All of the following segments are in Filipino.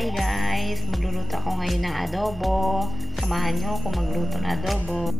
Hi guys! Magluluto ako ngayon ng adobo. Samahan nyo ako magluto ng adobo.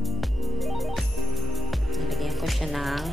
Nalagyan ko siya ng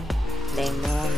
lemon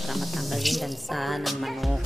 para matanggal yung lansa ng manok.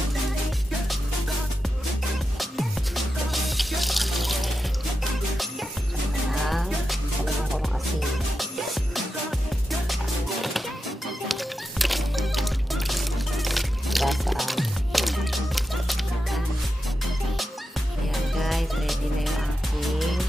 Ready na yung aking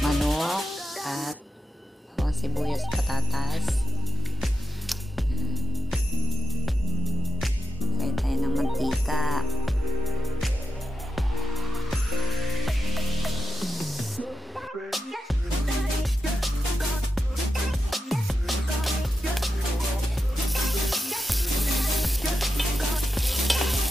manok at bawang sibuyas patatas.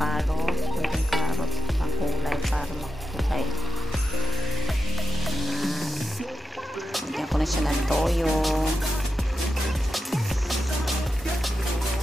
Carrots. Pwedeng carrots pang kulay para makulay. Lagyan ko na siya ng toyo.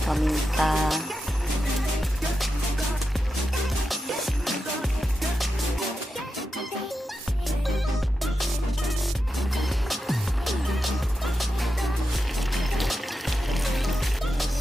Paminta.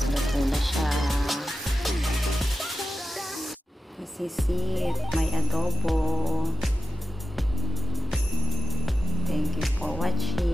Luto na siya. Isisit, may adobo. Thank you for watching.